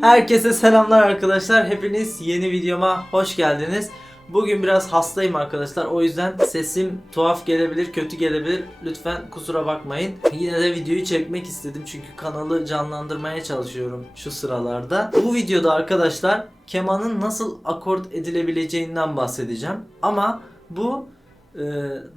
Herkese selamlar arkadaşlar. Hepiniz yeni videoma hoş geldiniz. Bugün biraz hastayım arkadaşlar. O yüzden sesim tuhaf gelebilir, kötü gelebilir. Lütfen kusura bakmayın. Yine de videoyu çekmek istedim çünkü kanalı canlandırmaya çalışıyorum şu sıralarda. Bu videoda arkadaşlar kemanın nasıl akort edilebileceğinden bahsedeceğim. Ama bu e,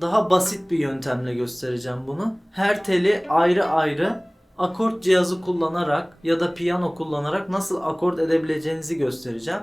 daha basit bir yöntemle göstereceğim bunu. Her teli ayrı ayrı akort cihazı kullanarak ya da piyano kullanarak nasıl akort edebileceğinizi göstereceğim.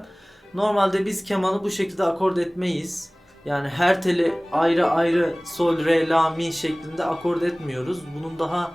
Normalde biz kemanı bu şekilde akort etmeyiz. Yani her teli ayrı ayrı sol, re, la, mi şeklinde akort etmiyoruz. Bunun daha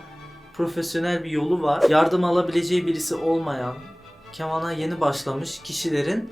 profesyonel bir yolu var. Yardım alabileceği birisi olmayan, kemana yeni başlamış kişilerin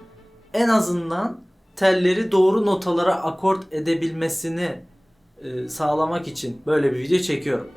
en azından telleri doğru notalara akort edebilmesini e, sağlamak için böyle bir video çekiyorum.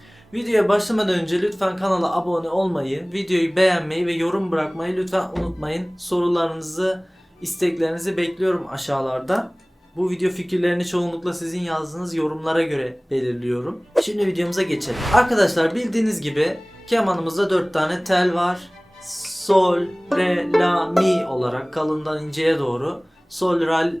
Videoya başlamadan önce lütfen kanala abone olmayı, videoyu beğenmeyi ve yorum bırakmayı lütfen unutmayın. Sorularınızı, isteklerinizi bekliyorum aşağılarda. Bu video fikirlerini çoğunlukla sizin yazdığınız yorumlara göre belirliyorum. Şimdi videomuza geçelim. Arkadaşlar bildiğiniz gibi kemanımızda 4 tane tel var. Sol, re, la, mi olarak kalından inceye doğru sol, re,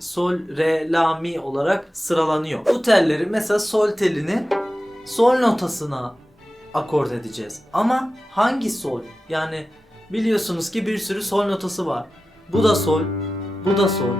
sol, re, la, mi olarak sıralanıyor. Bu telleri mesela sol telini sol notasına akord edeceğiz. Ama hangi sol? Yani biliyorsunuz ki bir sürü sol notası var. Bu da sol, bu da sol,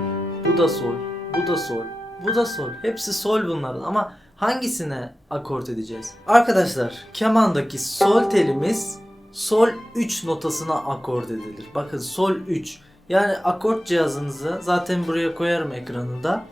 bu da sol, bu da sol, bu da sol. Hepsi sol bunların ama hangisine akord edeceğiz? Arkadaşlar kemandaki sol telimiz sol 3 notasına akord edilir. Bakın sol 3. Yani akort cihazınızı zaten buraya koyarım ekranında.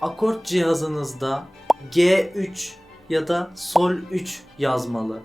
Akort cihazınızda G3 ya da sol 3 yazmalı.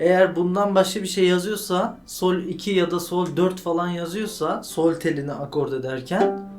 Eğer bundan başka bir şey yazıyorsa sol 2 ya da sol 4 falan yazıyorsa sol telini akord ederken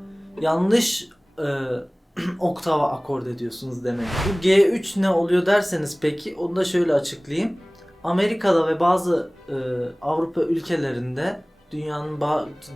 yanlış e, oktava akord ediyorsunuz demek. Bu G3 ne oluyor derseniz peki onu da şöyle açıklayayım. Amerika'da ve bazı e, Avrupa ülkelerinde dünyanın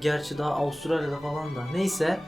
gerçi daha Avustralya'da falan da neyse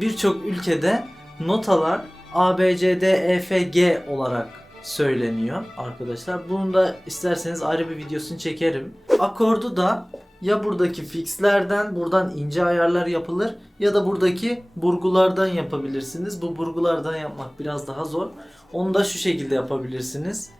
birçok ülkede notalar A, B, C, D, E, F, G olarak söyleniyor arkadaşlar. Bunu da isterseniz ayrı bir videosunu çekerim. Akordu da ya buradaki fixlerden buradan ince ayarlar yapılır ya da buradaki burgulardan yapabilirsiniz. Bu burgulardan yapmak biraz daha zor. Onu da şu şekilde yapabilirsiniz.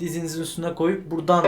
Dizinizin üstüne koyup buradan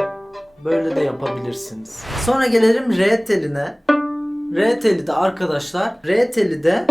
böyle de yapabilirsiniz. Sonra gelelim re teline. Re teli de arkadaşlar re teli de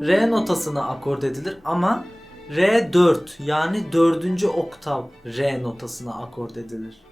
re notasına akord edilir ama R4 yani dördüncü oktav R notasına akord edilir.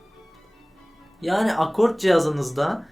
Yani akort cihazınızda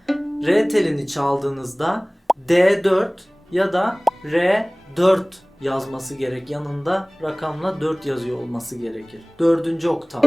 R telini çaldığınızda D4 ya da R4 yazması gerek. Yanında rakamla 4 yazıyor olması gerekir. Dördüncü oktav.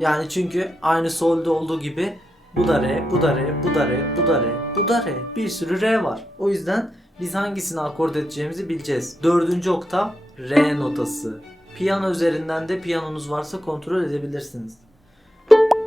Yani çünkü aynı solda olduğu gibi bu da re, bu da re, bu da re, bu da re, bu da re. Bir sürü re var. O yüzden biz hangisini akord edeceğimizi bileceğiz. Dördüncü oktav re notası. Piyano üzerinden de piyanonuz varsa kontrol edebilirsiniz.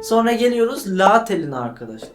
Sonra geliyoruz la teline arkadaşlar.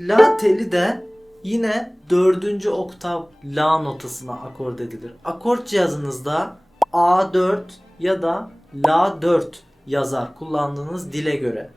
La teli de yine dördüncü oktav la notasına akord edilir. Akort cihazınızda A4 ya da La4 yazar kullandığınız dile göre.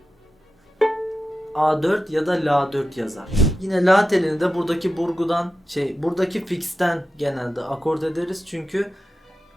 A4 ya da La4 yazar. Yine La telini de buradaki burgudan şey buradaki fixten genelde akord ederiz çünkü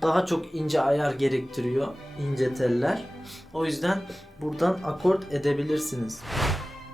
daha çok ince ayar gerektiriyor ince teller. O yüzden buradan akord edebilirsiniz.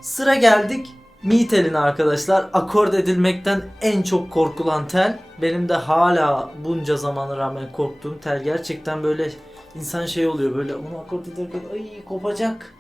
Sıra geldik mi teline arkadaşlar. Akord edilmekten en çok korkulan tel. Benim de hala bunca zamana rağmen korktuğum tel. Gerçekten böyle insan şey oluyor böyle onu akord ederken ay kopacak.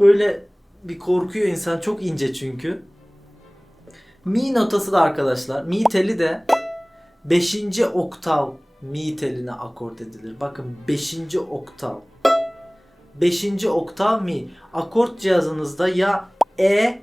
Böyle bir korkuyor insan çok ince çünkü. Mi notası da arkadaşlar. Mi teli de 5. oktav mi teline akord edilir. Bakın 5. oktav. 5. oktav mi. Akort cihazınızda ya E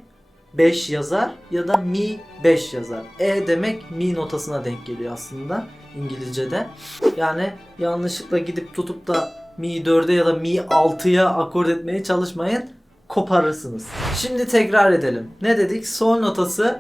5 yazar ya da mi 5 yazar. E demek mi notasına denk geliyor aslında İngilizce'de. Yani yanlışlıkla gidip tutup da mi 4'e ya da mi 6'ya akord etmeye çalışmayın. Koparırsınız. Şimdi tekrar edelim. Ne dedik? Sol notası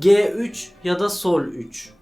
G3 ya da sol 3.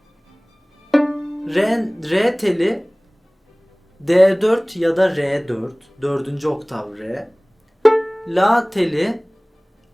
Re, re teli D4 ya da R4. Dördüncü oktav R. La teli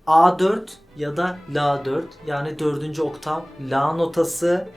A4 ya da La 4 yani 4. oktav La notası.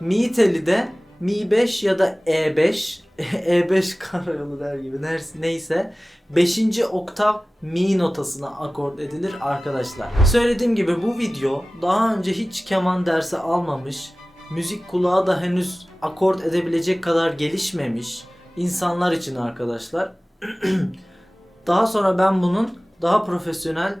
Mi teli de Mi 5 ya da E5 E5 karayolu der gibi neyse 5. oktav mi notasına akord edilir arkadaşlar. Söylediğim gibi bu video daha önce hiç keman dersi almamış, müzik kulağı da henüz akord edebilecek kadar gelişmemiş insanlar için arkadaşlar. daha sonra ben bunun daha profesyonel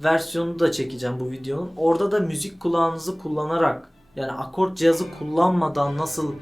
versiyonunu da çekeceğim bu videonun. Orada da müzik kulağınızı kullanarak yani akort cihazı kullanmadan nasıl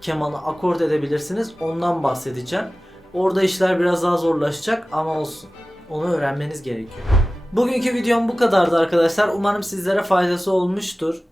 kemanı akord edebilirsiniz ondan bahsedeceğim. Orada işler biraz daha zorlaşacak ama olsun. Onu öğrenmeniz gerekiyor. Bugünkü videom bu kadardı arkadaşlar. Umarım sizlere faydası olmuştur.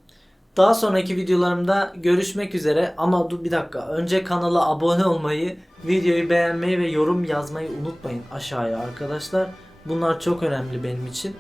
Daha sonraki videolarımda görüşmek üzere ama dur bir dakika. Önce kanala abone olmayı, videoyu beğenmeyi ve yorum yazmayı unutmayın aşağıya arkadaşlar. Bunlar çok önemli benim için.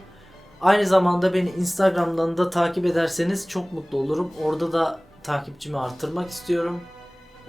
Aynı zamanda beni Instagram'dan da takip ederseniz çok mutlu olurum. Orada da takipçimi arttırmak istiyorum.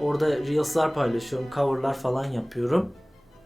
Orada Reels'lar paylaşıyorum, cover'lar falan yapıyorum.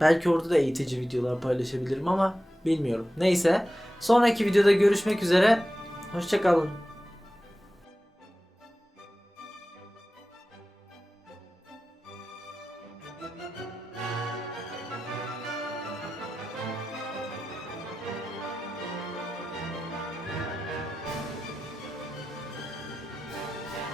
Belki orada da eğitici videolar paylaşabilirim ama bilmiyorum. Neyse. Sonraki videoda görüşmek üzere. Hoşçakalın.